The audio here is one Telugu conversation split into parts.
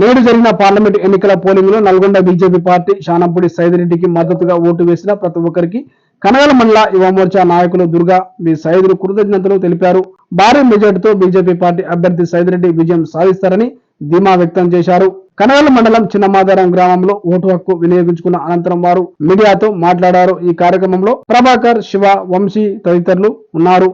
నేడు జరిగిన పార్లమెంట్ ఎన్నికల పోలింగ్లో నల్గొండ బీజేపీ పార్టీ శానంపూడి సైదిరెడ్డికి మద్దతుగా ఓటు వేసిన ప్రతి ఒక్కరికి కనగల మండల యువమోర్చా నాయకులు దుర్గా మీ సైదులు కృతజ్ఞతలు తెలిపారు. భారీ మెజార్టీతో బీజేపీ పార్టీ అభ్యర్థి సైదిరెడ్డి విజయం సాధిస్తారని ధీమా వ్యక్తం చేశారు. కనగల మండలం చిన్నమాదారం గ్రామంలో ఓటు హక్కు వినియోగించుకున్న అనంతరం వారు మీడియాతో మాట్లాడారు. ఈ కార్యక్రమంలో ప్రభాకర్ శివ వంశీ తదితరులు ఉన్నారు.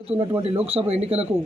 జరుగుతున్నటువంటి లోక్సభ ఎన్నికలకు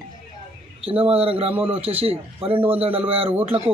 చిన్నమాదరం గ్రామంలో వచ్చేసి పన్నెండు వందల నలభై ఆరు ఓట్లకు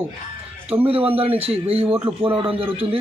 తొమ్మిది వందల నుంచి వెయ్యి ఓట్లు పోల్ అవడం జరుగుతుంది.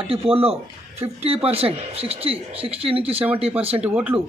అట్టి పోల్లో ఫిఫ్టీ పర్సెంట్ సిక్స్టీ సిక్స్టీ నుంచి సెవెంటీ పర్సెంట్ ఓట్లు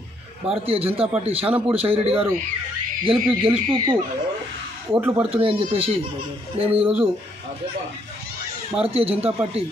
భారతీయ జనతా పార్టీ శానంపూడి సైరెడ్డి గారు గెలుపు గెలుపుకు ఓట్లు పడుతున్నాయని చెప్పేసి మేము ఈరోజు భారతీయ జనతా పార్టీ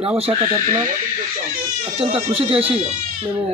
గ్రామశాఖ తరఫున అత్యంత కృషి చేసి మేము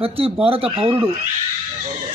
ప్రతి భారత పౌరుడు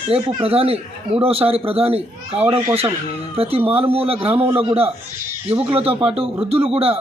రేపు ప్రధాని మూడవసారి ప్రధాని కావడం కోసం ప్రతి మారుమూల గ్రామంలో కూడా యువకులతో పాటు వృద్ధులు కూడా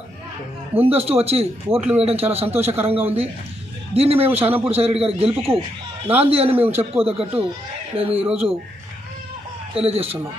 ముందస్తు వచ్చి ఓట్లు వేయడం చాలా సంతోషకరంగా ఉంది. దీన్ని మేము శానంపూడి సైరెడ్డి గారి గెలుపుకు నాంది అని మేము చెప్పుకోదగ్గట్టు మేము ఈరోజు తెలియజేస్తున్నాం.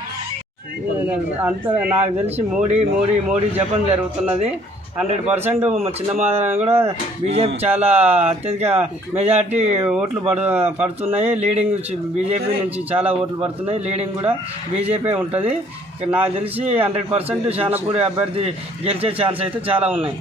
అంత నాకు తెలిసి మోడీ మోడీ మోడీ జపం జరుగుతున్నది. హండ్రెడ్ పర్సెంట్ చిన్న మాదిరి కూడా బీజేపీ చాలా అత్యధిక మెజార్టీ ఓట్లు పడు పడుతున్నాయి. లీడింగ్ బీజేపీ నుంచి చాలా ఓట్లు పడుతున్నాయి. లీడింగ్ కూడా బీజేపీ ఉంటుంది. నాకు తెలిసి హండ్రెడ్ పర్సెంట్ శానపూడి అభ్యర్థి గెలిచే ఛాన్స్ అయితే చాలా ఉన్నాయి.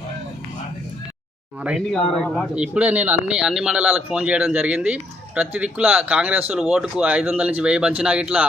ఇప్పుడే నేను అన్ని అన్ని మండలాలకు ఫోన్ చేయడం జరిగింది. ప్రతి దిక్కుల కాంగ్రెస్ ఓటుకు ఐదు వందల నుంచి వెయ్యి పంచినా ఇట్లా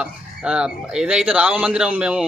ఏదైతే రామ మందిరం మేము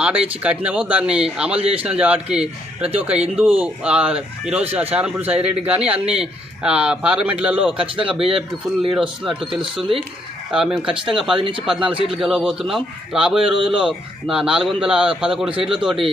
మాట ఇచ్చి కట్టినామో దాన్ని అమలు చేసిన వాటికి ప్రతి ఒక్క హిందూ ఈరోజు ఈరోజు శానంపూడి సైరెడ్డికి కానీ అన్ని పార్లమెంట్లలో ఖచ్చితంగా బీజేపీకి ఫుల్ లీడ్ వస్తున్నట్టు తెలుస్తుంది. మేము ఖచ్చితంగా పది నుంచి పద్నాలుగు సీట్లు గెలవబోతున్నాం. రాబోయే రోజుల్లో నాలుగు వందల పదకొండు సీట్లతోటి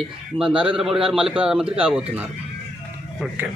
నరేంద్ర మోడీ గారు మళ్ళీ ప్రధానమంత్రి కాబోతున్నారు. ఓకే.